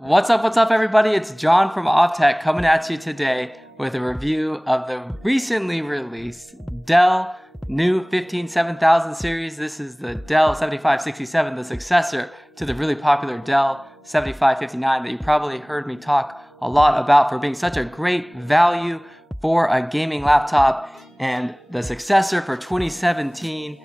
What's up, what's up, everybody? It's John from Awe of Tech coming at you today with a review of the recently released Dell new 157000 series. This is the Dell 7567, the successor to the really popular Dell 7559 that you probably heard me talk a lot about for being such a great value for a gaming laptop. And the successor for 2017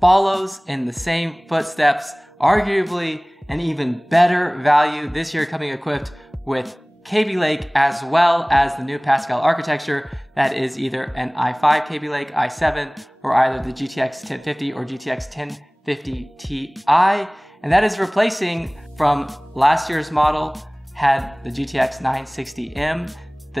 follows in the same footsteps, arguably an even better value this year coming equipped with Kaby Lake as well as the new Pascal architecture that is either an i5 Kaby Lake, i7, or either the GTX 1050 or GTX 1050 Ti. And that is replacing from last year's model had the GTX 960M. The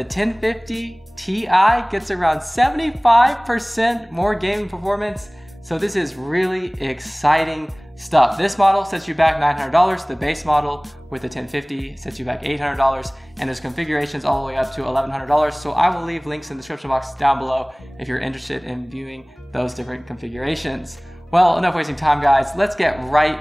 1050 Ti gets around 75% more gaming performance. So this is really exciting stuff. This model sets you back $900. The base model with the 1050 sets you back $800 and there's configurations all the way up to $1,100. So I will leave links in the description box down below if you're interested in viewing those different configurations. Well, enough wasting time guys, let's get right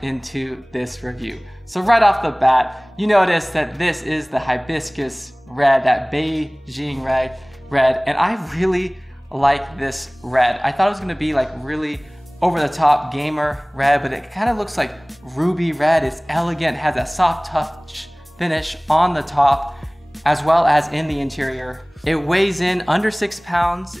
into this review. So right off the bat, you notice that this is the hibiscus red, that Beijing red, red, and I really like this red. I thought it was gonna be like really over the top gamer red, but it kind of looks like ruby red. It's elegant, has a soft touch finish on the top as well as in the interior. It weighs in under six pounds,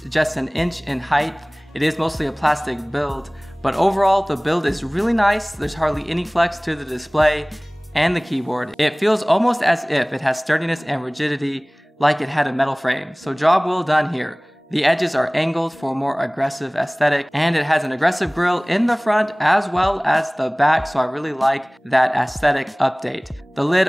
just an inch in height. It is mostly a plastic build, but overall the build is really nice. There's hardly any flex to the display and the keyboard. It feels almost as if it has sturdiness and rigidity like it had a metal frame. So job well done here. The edges are angled for a more aggressive aesthetic and it has an aggressive grille in the front as well as the back so I really like that aesthetic update. The lid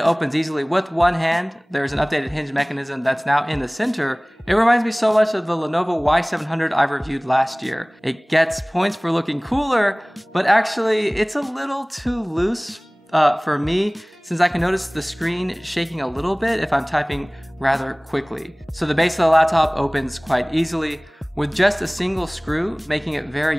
opens easily with one hand. There's an updated hinge mechanism that's now in the center. It reminds me so much of the Lenovo Y700 I reviewed last year. It gets points for looking cooler, but actually it's a little too loose uh, for me since I can notice the screen shaking a little bit if I'm typing rather quickly. So the base of the laptop opens quite easily with just a single screw, making it very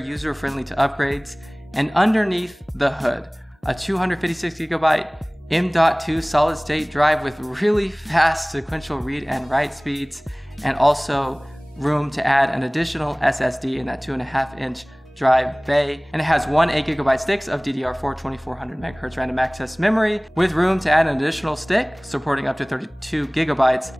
user-friendly to upgrades. And underneath the hood, a 256 gigabyte M.2 solid state drive with really fast sequential read and write speeds, and also room to add an additional SSD in that two and a half inch drive bay, and it has one 8GB sticks of DDR4 2400 MHz random access memory with room to add an additional stick supporting up to 32 gigabytes,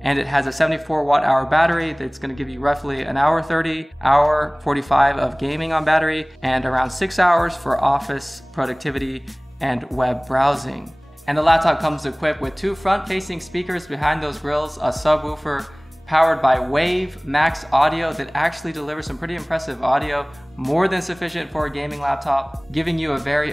and it has a 74 watt hour battery that's going to give you roughly an hour 30, hour 45 of gaming on battery, and around 6 hours for office productivity and web browsing. And the laptop comes equipped with two front-facing speakers behind those grills, a subwoofer, powered by Wave MaxxAudio that actually delivers some pretty impressive audio, more than sufficient for a gaming laptop, giving you a very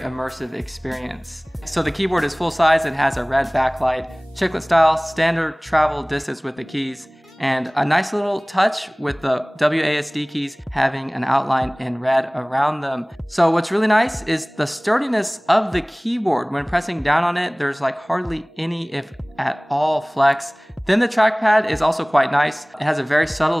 immersive experience. So the keyboard is full size and has a red backlight, chiclet style, standard travel distance with the keys, and a nice little touch with the WASD keys having an outline in red around them. So what's really nice is the sturdiness of the keyboard. When pressing down on it, there's like hardly any, if at all, flex. Then the trackpad is also quite nice. It has a very subtle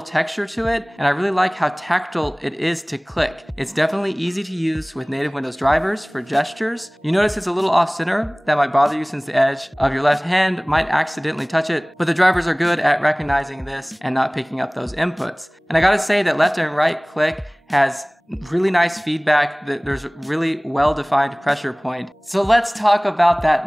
texture to it, and I really like how tactile it is to click. It's definitely easy to use with native Windows drivers for gestures. You notice it's a little off center. That might bother you since the edge of your left hand might accidentally touch it, but the drivers are good at recognizing this and not picking up those inputs. And I gotta say that left and right click has really nice feedback. That there's a really well-defined pressure point. So let's talk about that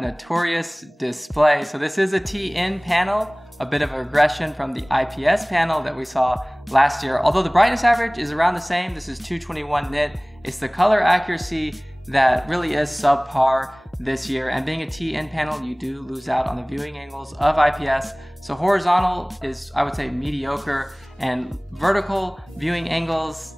notorious display. So this is a TN panel a bit of a regression from the IPS panel that we saw last year. Although the brightness average is around the same, this is 221 nit. It's the color accuracy that really is subpar this year. And being a TN panel, you do lose out on the viewing angles of IPS. So horizontal is, I would say, mediocre, and vertical viewing angles,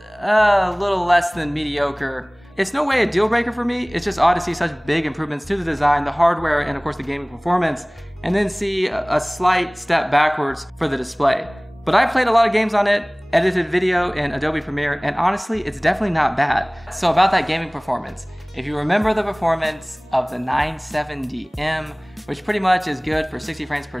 a little less than mediocre. It's no way a deal breaker for me. It's just odd to see such big improvements to the design, the hardware, and of course the gaming performance and then see a, slight step backwards for the display. But I've played a lot of games on it, edited video in Adobe Premiere, and honestly, it's definitely not bad. So about that gaming performance, if you remember the performance of the 970M, which pretty much is good for 60 frames per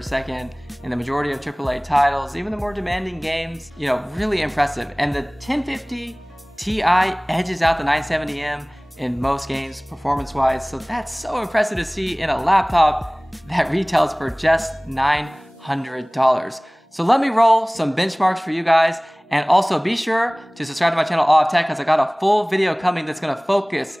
second in the majority of AAA titles, even the more demanding games, you know, really impressive. And the 1050 Ti edges out the 970M in most games performance-wise, so that's so impressive to see in a laptop that retails for just $900. So let me roll some benchmarks for you guys. And also be sure to subscribe to my channel, Awe of Tech, because I got a full video coming that's gonna focus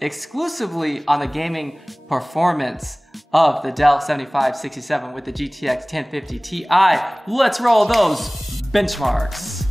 exclusively on the gaming performance of the Dell 7567 with the GTX 1050 Ti. Let's roll those benchmarks.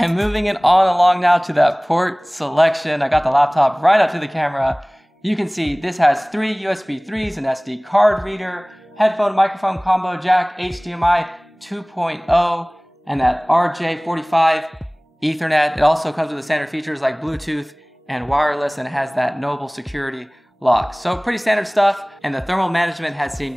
And moving it on along now to that port selection, I got the laptop right up to the camera. You can see this has three USB 3s, an SD card reader, headphone microphone combo jack, HDMI 2.0, and that RJ45 Ethernet. It also comes with the standard features like Bluetooth and wireless, and it has that Noble security lock. So pretty standard stuff. And the thermal management has seen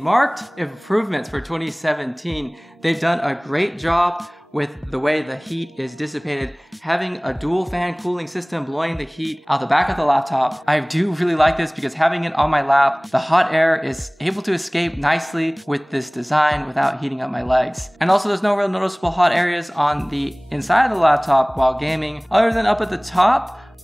marked improvements for 2017. They've done a great job with the way the heat is dissipated. Having a dual fan cooling system blowing the heat out the back of the laptop. I do really like this because having it on my lap, the hot air is able to escape nicely with this design without heating up my legs. And also there's no real noticeable hot areas on the inside of the laptop while gaming other than up at the top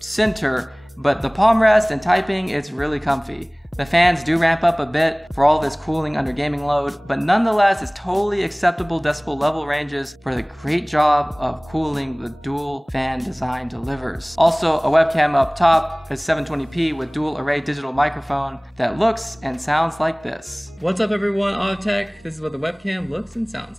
center but the palm rest and typing, it's really comfy. The fans do ramp up a bit for all this cooling under gaming load, but nonetheless it's totally acceptable decibel level ranges for the great job of cooling the dual fan design delivers. Also a webcam up top is 720p with dual array digital microphone that looks and sounds like this. What's up everyone, Awe Tech. This is what the webcam looks and sounds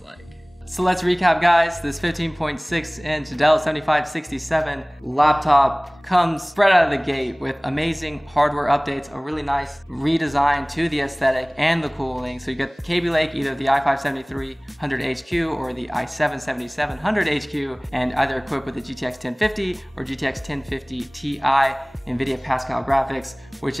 like. So let's recap guys, this 15.6 inch Dell 7567 laptop comes spread out of the gate with amazing hardware updates, a really nice redesign to the aesthetic and the cooling. So you get Kaby Lake, either the i5-7300HQ or the i7-7700HQ and either equipped with the GTX 1050 or GTX 1050 Ti NVIDIA Pascal graphics, which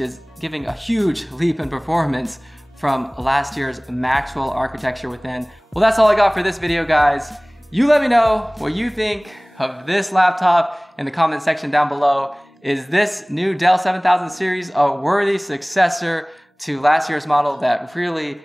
is giving a huge leap in performance from last year's Maxwell architecture within. Well, that's all I got for this video, guys. You let me know what you think of this laptop in the comment section down below. Is this new Dell 7000 series a worthy successor to last year's model that really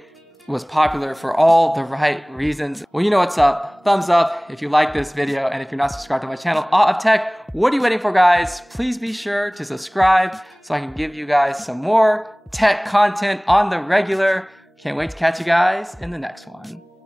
was popular for all the right reasons. Well, you know what's up. Thumbs up if you like this video and if you're not subscribed to my channel, Awe of Tech, what are you waiting for guys? Please be sure to subscribe so I can give you guys some more tech content on the regular. Can't wait to catch you guys in the next one.